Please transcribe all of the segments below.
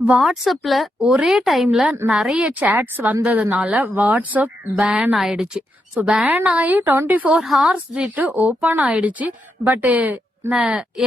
வாட்ஸ்அப்ல ஒரே டைம்ல நிறைய சேட்ஸ் வந்ததுனால வாட்ஸ்அப் பேன் ஆயிடுச்சு. ஸோ பேன் ஆகி டுவெண்ட்டி ஃபோர் ஹார்ஸ் விட்டு ஓப்பன் ஆயிடுச்சு. பட்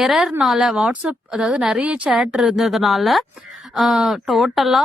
எரர்னால வாட்ஸ்அப் அதாவது நிறைய சேட் இருந்ததுனால டோட்டலா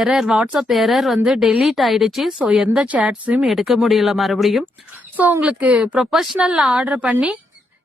எரர் வாட்ஸ்அப் எரர் வந்து டெலீட் ஆயிடுச்சு. ஸோ எந்த சேட்ஸையும் எடுக்க முடியல மறுபடியும். ஸோ உங்களுக்கு ப்ரொஃபஷனல் ஆர்டர் பண்ணி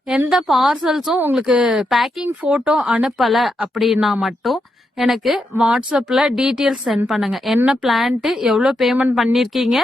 எந்த பார்சல்ஸும் உங்களுக்கு பேக்கிங் போட்டோ அனுப்பல அப்படின்னா மட்டும் எனக்கு வாட்ஸ்அப்ல டீட்டெயில்ஸ் சென்ட் பண்ணுங்க. என்ன பிளான்ட் எவ்வளவு பேமெண்ட் பண்ணிருக்கீங்க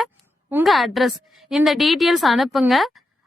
உங்க அட்ரஸ் இந்த டீட்டெயில்ஸ் அனுப்புங்க.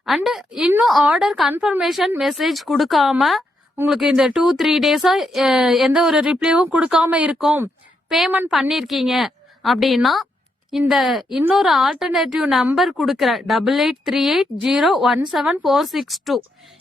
அண்ட் இன்னும் ஆர்டர் கன்ஃபர்மேஷன் மெசேஜ் கொடுக்காம உங்களுக்கு இந்த டூ த்ரீ டேஸா எந்த ஒரு ரிப்ளைவும் கொடுக்காம இருக்கும். பேமெண்ட் பண்ணிருக்கீங்க அப்படின்னா இந்த இன்னொரு ஆல்டர்னேட்டிவ் நம்பர் கொடுக்குற double eight three eight zero one seven four six two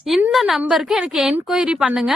இந்த நம்பருக்கு எனக்கு என்கொயரி பண்ணுங்க.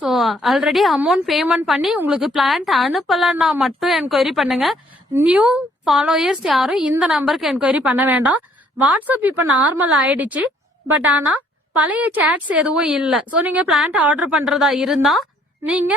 ஸோ ஆல்ரெடி அமௌண்ட் பேமெண்ட் பண்ணி உங்களுக்கு பிளான்ட் அனுப்பலன்னா மட்டும் என்கொயரி பண்ணுங்க. நியூ ஃபாலோயர்ஸ் யாரும் இந்த நம்பருக்கு என்கொயரி பண்ண வேண்டாம். வாட்ஸ்அப் இப்போ நார்மல் ஆயிடுச்சு. பட் ஆனா பழைய சேட்ஸ் எதுவும் இல்லை. ஸோ நீங்க பிளான்ட் ஆர்டர் பண்றதா இருந்தா நீங்க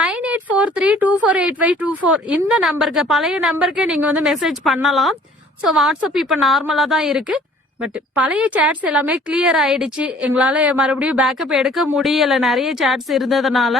nine eight four three two four eight five two four இந்த நம்பருக்கு பழைய நம்பருக்கே நீங்க வந்து மெசேஜ் பண்ணலாம். ஸோ வாட்ஸ்அப் இப்போ நார்மலா தான் இருக்கு. பட் பழைய சேட்ஸ் எல்லாமே கிளியர் ஆயிடுச்சு. எங்களால மறுபடியும் பேக்கப் எடுக்க முடியல. நிறைய சேட்ஸ் இருந்ததுனால.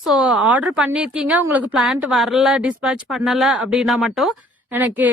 ஸோ ஆர்டர் பண்ணியிருக்கீங்க. உங்களுக்கு பிளான்ட் வரல டிஸ்பேச் பண்ணல அப்படின்னா மட்டும் எனக்கு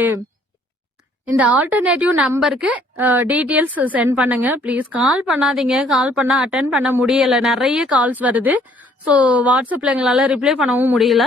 இந்த ஆல்டர்னேட்டிவ் நம்பருக்கு டீட்டெயில்ஸ் சென்ட் பண்ணுங்க. ப்ளீஸ் கால் பண்ணாதீங்க. கால் பண்ணா அட்டன் பண்ண முடியல. நிறைய கால்ஸ் வருது. ஸோ வாட்ஸ்அப்ல எங்களால ரிப்ளை பண்ணவும் முடியல.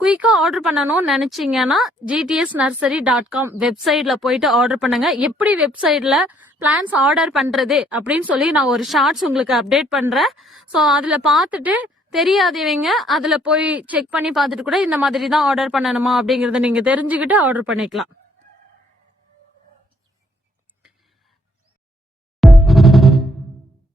குயிக்கா ஆர்டர் பண்ணணும்னு நினைச்சீங்கன்னா ஜிடிஎஸ் நர்சரி டாட் காம் வெப்சைட்ல போயிட்டு ஆர்டர் பண்ணுங்க. எப்படி வெப்சைட்ல பிளான்ஸ் ஆர்டர் பண்றது அப்படின்னு சொல்லி நான் ஒரு ஷார்ட்ஸ் உங்களுக்கு அப்டேட் பண்றேன். ஸோ அதுல பார்த்துட்டு தெரியாதவங்க அதுல போய் செக் பண்ணி பார்த்துட்டு கூட இந்த மாதிரி தான் ஆர்டர் பண்ணணுமா அப்படிங்கறத நீங்க தெரிஞ்சுக்கிட்டு ஆர்டர் பண்ணிக்கலாம்.